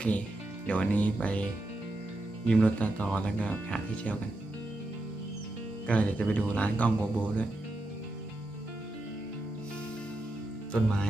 เค เดี๋ยววันนี้ไปยืมรถตาต่อแล้วก็หาที่เที่ยวกัน ก็เดี๋ยวจะไปดูร้านกล้องโบโบด้วย ต้นไม้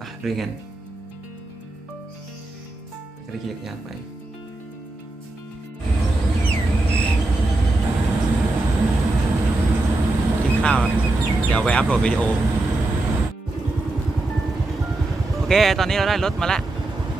อะด้วยกันจะได้ขี่จักรยานไป ข้าว เดี๋ยวไปอัพโหลดวิดีโอ โอเค ตอนนี้เราได้รถมาแล้ว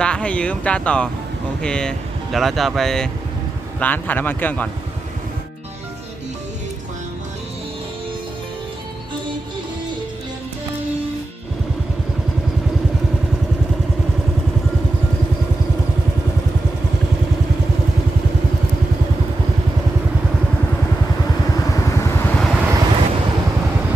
จ้าให้ยืมจ้าต่อ โอเค เดี๋ยวเราจะไปร้านถ่ายน้ำมันเครื่องก่อน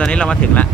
ตอนนี้เรามาถึงแล้ว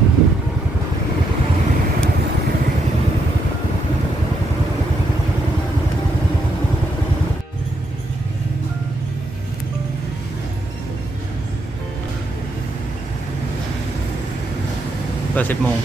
เปิดสิบโมง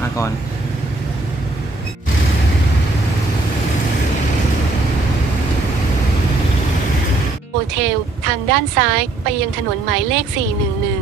มาก่อนโฮเทล ทางด้านซ้าย ไปยังถนนหมายเลข 411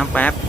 ห้อ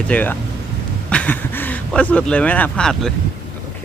ยเจออะว่าสุดเลยไม่น่าพลาดเลย โอเค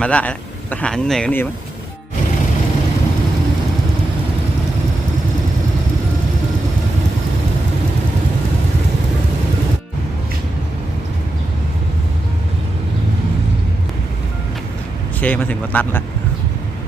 มาได้แล้วทหารเหนื่อยกันนี่มั้งโอเคมาถึงวัดตัดแล้ว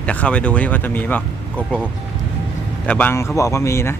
เดี๋ยวเข้าไปดูนี่ว่าจะมีเปล่าโกโปรแต่บางเขาบอกว่ามีนะ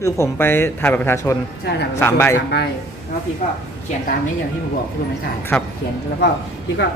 คือผมไปถ่ายบัตรประชาชน ใช่ครับสามใบสามใบแล้วพี่ก็เขียนตามนี้อย่างที่ผมบอกที่ผมไม่ถ่ายครับเขียนแล้วก็พี่ก็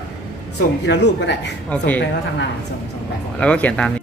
ส่งทีละรูปก็ได้โอเค ส่งไปว่าทางไลน์ส่งส่งไปแล้วก็เขียนตามนี้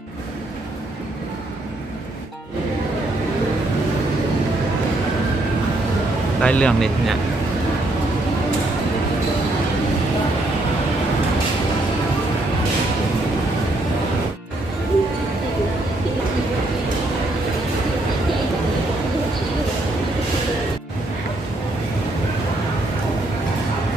ได้เรื่องดิเนี่ย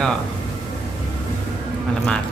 ก็มาละหมาด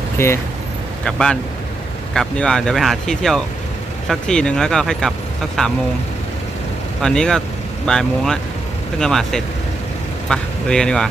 โอเค กลับบ้านกลับดีกว่า เดี๋ยวไปหาที่เที่ยวสักที่หนึ่งแล้วก็ค่อยกลับสักสามโมง ตอนนี้ก็บ่ายโมงแล้วเพิ่งละหมาดเสร็จไปะเรียนดีกว่า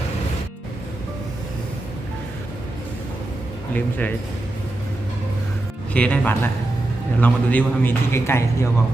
ลืมเฉย เคได้บัตรแล้วเดี๋ยวลองมาดูดิว่ามีที่ใกล้ๆเที่ยวเปล่า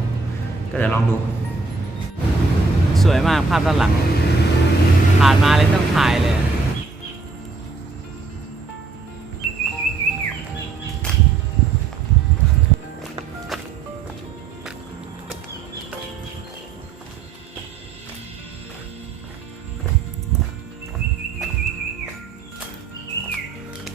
ก็เดี๋ยวลองดู สวยมากภาพด้านหลัง ผ่านมาเลยต้องถ่ายเลย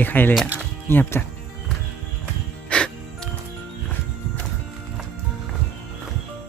ม่มีใครเลยอะเงียบจัด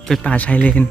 เป็นป่าชายเลน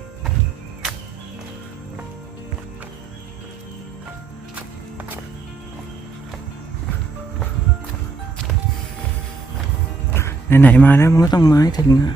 ไหนๆมาแล้วมันก็ต้องมาให้ถึงอะ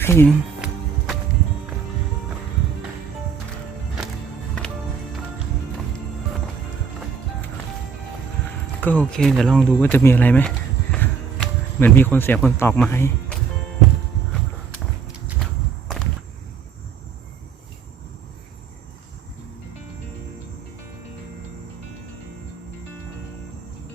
พี่ ก็โอเคเดี๋ยวลองดูว่าจะมีอะไรไหม เหมือนมีคนเสียคนตอกไม้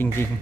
จริงๆ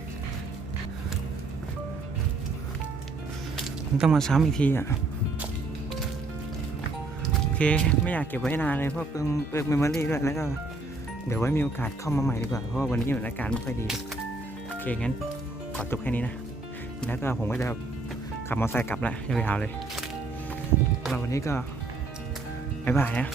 มันต้องมาซ้ำอีกทีอะ โอเค ไม่อยากเก็บไว้นานเลยเพราะเปลืองเปลืองเมมโมรี่ด้วยแล้วก็ เดี๋ยวไว้มีโอกาสเข้ามาใหม่ดีกว่า เพราะว่าวันนี้สถาการณ์ไม่ค่อยดี โอเค งั้นขอจบแค่นี้นะ แล้วก็ผมก็จะขับมอเตอร์ไซค์กลับละยาวๆเลยสำหรับวันนี้ก็บ๊ายบายนะ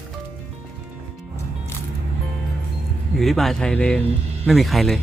อยู่ที่บาร์ชัยเลน ไม่มีใครเลย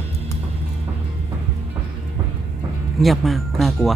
เงียบมาก น่ากลัว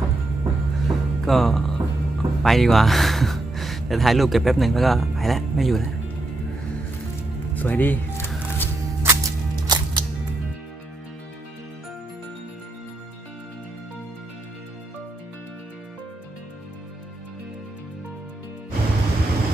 ก็ไปดีกว่าเดี๋ยวถ่ายรูปเก็บแป๊บหนึ่งแล้วก็ไปแล้วไม่อยู่แล้ว สวยดี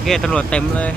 เกตตำรวจเต็มเลย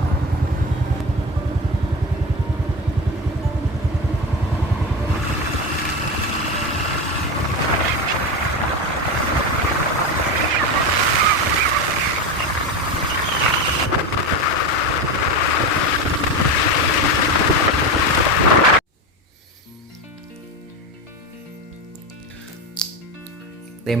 เต็ม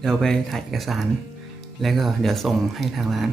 เดี๋ยวไปถ่ายเอกสาร แล้วก็เดี๋ยวส่งให้ทางร้าน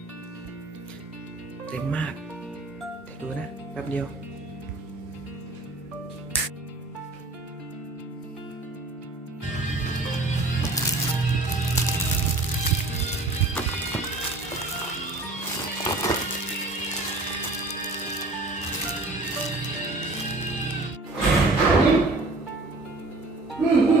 Hmm.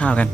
ข้าวกัน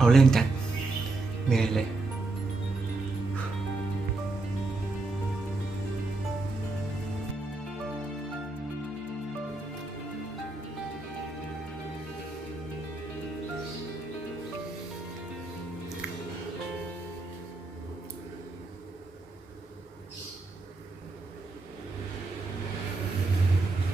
เอาเรื่องจัดเหนื่อยเลย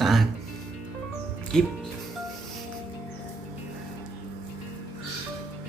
สะอาดกิ๊บ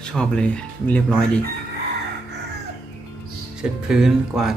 ชอบเลยเรียบร้อยดี เช็ดพื้นกวาด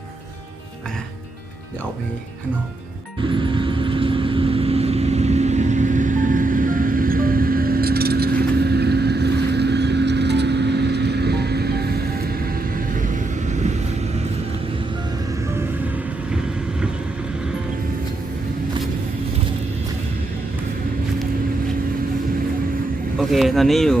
นี้อยู่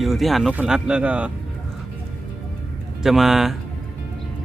อยู่ที่หาดนพรัตน์แล้วก็ จะมา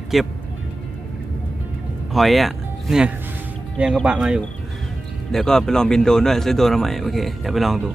เก็บ หอยอะ่ะ เนี่ยยังกระบะมาอยู่ เดี๋ยวก็ไปลองบินโดนด้วยซื้อโดรนมาใหม่ โอเคเดี๋ยวไปลองดู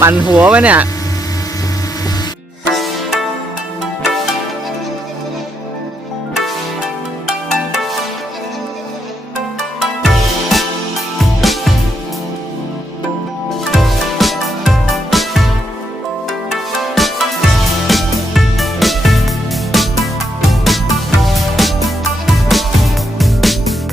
ปั่นหัวไปเนี่ย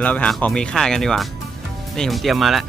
ดี๋ยวเราไปหาของมีค่ากันดีกว่า นี่ผมเตรียมมาแล้ว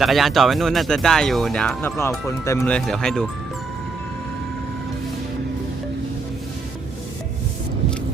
จักรยานจอดไว้นู่นน่าจะได้อยู่เดี๋ยวรอบๆคนเต็มเลยเดี๋ยวให้ดู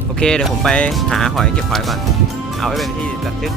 โอเคเดี๋ยวผมไปหาหอยเก็บหอยก่อน เอาไว้เป็นที่ระลึก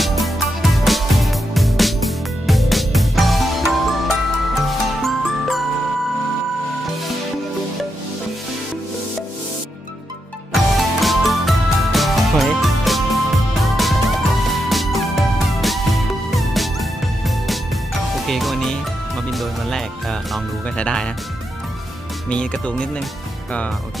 มีกระตุกนิดนึง ก็โอเค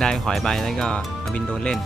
ได้หอยไปแล้วก็มาบินโดรนเล่น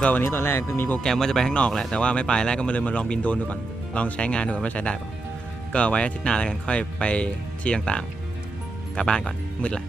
ก็วันนี้ตอนแรกก็มีโปรแกรมว่าจะไปข้างนอกแหละ แต่ว่าไม่ไปแล้วก็มาเลยมาลองบินโดรนดูก่อน ลองใช้งานดูก่อนว่าใช้ได้เปล่าก็ไว้อาทิตย์หน้าแล้วกันค่อยไปที่ต่างๆ กลับบ้านก่อน มืดละ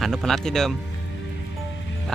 หันนพรัตที่เดิมไป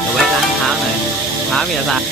เดี๋ยวแวะล้างเท้าหน่อยเท้ามีอะไรสัก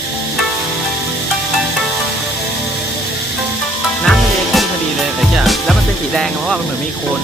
น้ำทะเลขึ้นพอดีเลยแต่จะแล้วมันเป็นสีแดงเพราะว่ามันเหมือนมีโคลน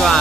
กว่า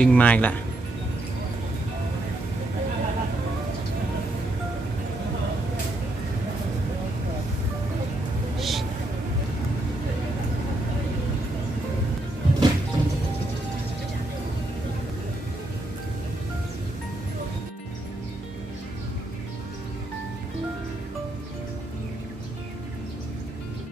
ลิงมาอีกละ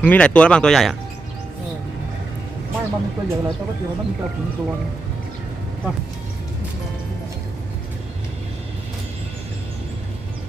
มันมีหลายตัวแล้วบางตัวใหญ่อะไม่มันมีตัวใหญ่หลายตัวก็เดียวมันมีตัวถึงตัวนึงไป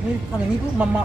นี่ทำอย่างนี้ปุ๊บมันมา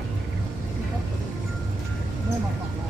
ไม่มาปักเรา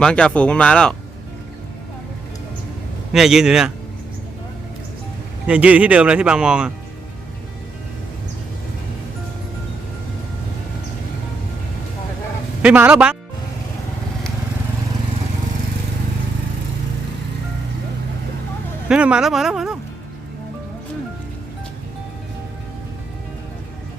บางจ่าฝูงมันมาแล้ว เนี่ยยืนอยู่เนี่ย เนี่ยยืนอยู่ที่เดิมเลยที่บางมองอะ เฮ้ยมาแล้วบังนั่นนะมาแล้วมาแล้วมาแล้ว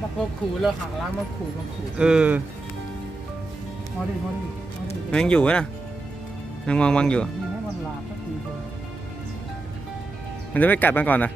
มาก็ขู่แล้วหักล้างมาขู่มาขู่เออมาดิมาดิมาดิมันยังอยู่นะยังวางวางอยู่ยิงให้มันหลาบสักทีเถอะมันจะไม่กัดมันก่อนนะ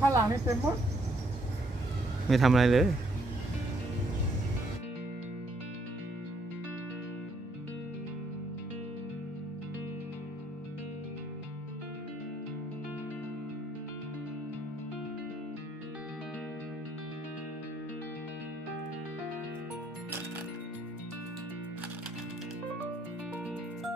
ข้างหลังนี่เต็มหมด ไม่ทำอะไรเลย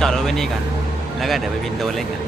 จอดรถไว้นี่ก่อน แล้วก็เดี๋ยวไปบินโดรนเล่นกัน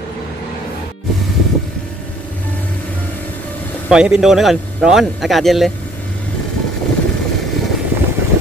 ปล่อยให้บินโดรนไว้ก่อน ร้อนอากาศเย็นเลย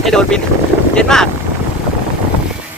ให้โดรนบิน เย็นมาก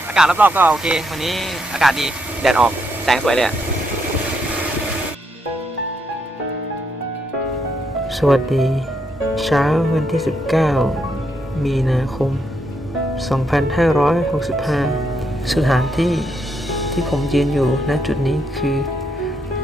อากาศรอบๆก็โอเค วันนี้อากาศดี แดดออก แสงสวยเลยอะสวัสดี เช้าวันที่ 19 มีนาคม 2565 สถานที่ที่ผมยืนอยู่ณจุดนี้คือ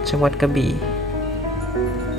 จังหวัดกระบี่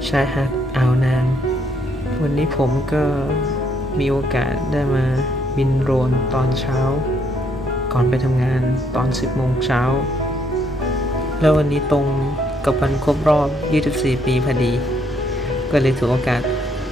ชายหาดอ่าวนาง วันนี้ผมก็มีโอกาสได้มาบินโรนตอนเช้า ก่อนไปทำงานตอน 10โมงเช้า แล้ววันนี้ตรงกับวันครบรอบ 24 ปีพอดี ก็เลยถือโอกาส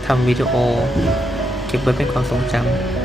ทำวิดีโอ เก็บไว้เป็นความทรงจำ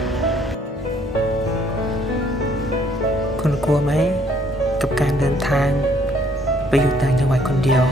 คุณกลัวไหม กับการเดินทาง ไปอยู่ต่างจังหวัดคนเดียว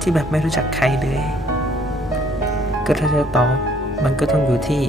ที่แบบไม่รู้จักใครเลย ก็ถ้าจะตอบมันก็ต้องอยู่ที่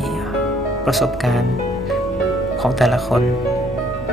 ประสบการณ์ของแต่ละคน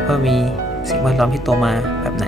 ว่ามีสิ่งแวดล้อมที่ตัวมาแบบไหน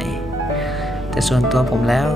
แต่ส่วนตัวผมแล้ว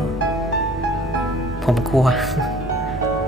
ผมกลัว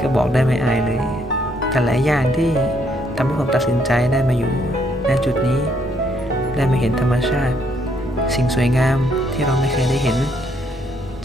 ก็บอกได้ไม่อายเลยแต่หลายอย่างที่ทำให้ผมตัดสินใจได้มาอยู่ณจุดนี้ ได้มาเห็นธรรมชาติ สิ่งสวยงามที่เราไม่เคยได้เห็น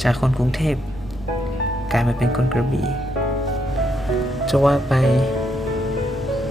จากคนกรุงเทพกลายมาเป็นคนกระบี่จะว่าไป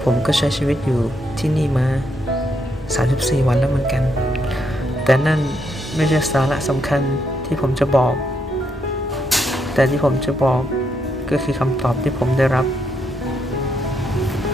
ผมก็ใช้ชีวิตอยู่ที่นี่มา 34 วันแล้วเหมือนกัน แต่นั่นไม่ใช่สาระสำคัญที่ผมจะบอก แต่ที่ผมจะบอกก็คือคำตอบที่ผมได้รับ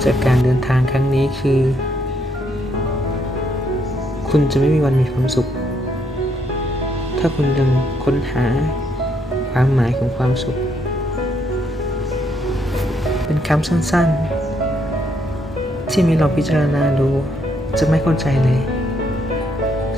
จากการเดินทางครั้งนี้คือ คุณจะไม่มีวันมีความสุข ถ้าคุณยังค้นหาความหมายของความสุข เป็นคำสั้นๆ ที่มีเราพิจารณาดูจะไม่เข้าใจเลย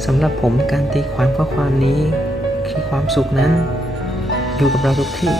สำหรับผมการตีความข้อความนี้คือความสุขนั้น อยู่กับเราทุกที่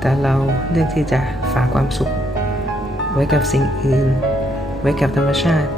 แต่เราเลือกที่จะฝากความสุข ไว้กับสิ่งอื่น ไว้กับธรรมชาติ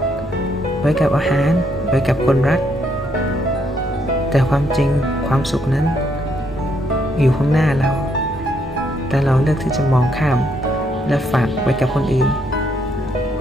ไว้กับอาหาร ไว้กับคนรัก แต่ความจริงความสุขนั้น อยู่ข้างหน้าเรา แต่เราเลือกที่จะมองข้าม และฝากไว้กับคนอื่น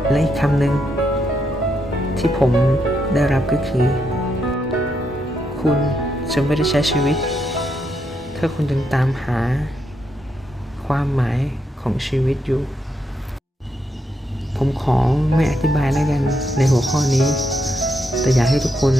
และอีกคำหนึ่งที่ผมได้รับก็คือ คุณจะไม่ได้ใช้ชีวิต ถ้าคุณยังตามหา ความหมายของชีวิตอยู่ ผมขอไม่อธิบายแล้วกันในหัวข้อนี้ แต่อยากให้ทุกคน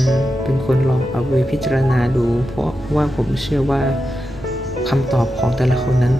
เป็นคนลองเอาไปพิจารณาดู เพราะว่าผมเชื่อว่าคำตอบของแต่ละคนนั้น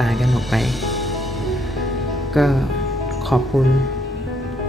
ต่างกันออกไป ก็ขอบคุณ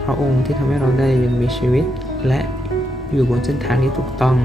พระองค์ที่ทำให้เราได้ยังมีชีวิต และอยู่บนเส้นทางที่ถูกต้อง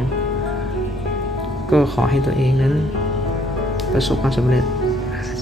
ก็ขอให้ตัวเองนั้น ประสบความสำเร็จ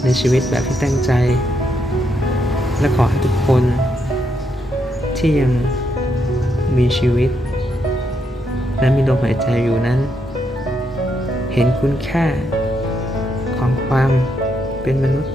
ในชีวิตแบบที่ตั้งใจ และขอให้ทุกคนที่ยังมีชีวิต และมีลมหายใจอยู่นั้น เห็นคุณค่าของความเป็นมนุษย์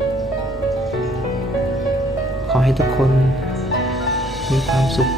ขอให้ทุกคนมีความสุข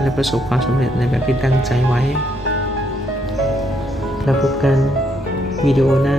และประสบความสำเร็จในแบบที่ตั้งใจไว้ แล้วพบกันวิดีโอหน้า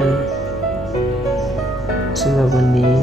สำหรับวันนี้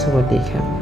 สวัสดีครับ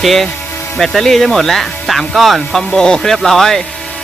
เค แบตเตอรี่จะหมดแล้วสามก้อน คอมโบเรียบร้อย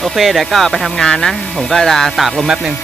โอเค เดี๋ยวก็ไปทำงานนะ ผมก็จะตากลมแป๊บหนึ่ง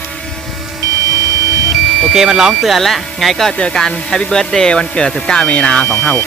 โอเค มันร้องเตือนแล้ว ไงก็เจอกัน Happy Birthday วันเกิด 19 มีนา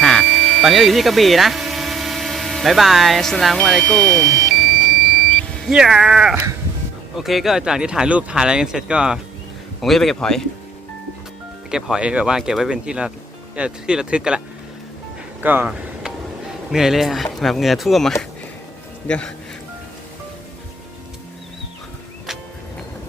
2565 ตอนนี้เราอยู่ที่กระบี่นะบายบายสลามอะลัยกุมเย้โอเค ก็จากที่ถ่ายรูปถ่ายอะไรกันเสร็จก็ ผมก็จะไปเก็บหอยไปเก็บหอยแบบว่าเก็บไว้เป็นที่ระที่ระทึกกันละก็ เหนื่อยเลยอะแบบเหงื่อท่วมอะเดี๋ยว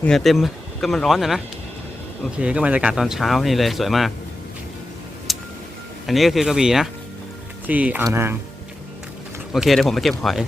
เหงื่อเต็มก็มันร้อนอะนะ โอเคก็บรรยากาศตอนเช้านี่เลยสวยมาก อันนี้ก็คือกระบี่นะ ที่อ่าวนาง โอเคเดี๋ยวผมไปเก็บหอย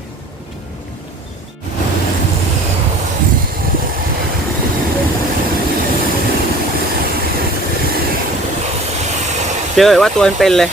เจอว่าตัวมันเป็นเลย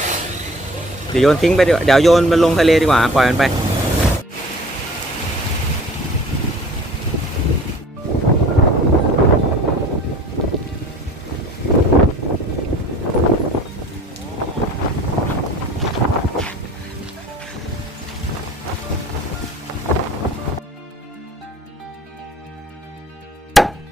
ดี๋ยวโยนทิ้งไปดีกว่าเดี๋ยวโยนมันลงทะเลดีกว่าปล่อยมันไป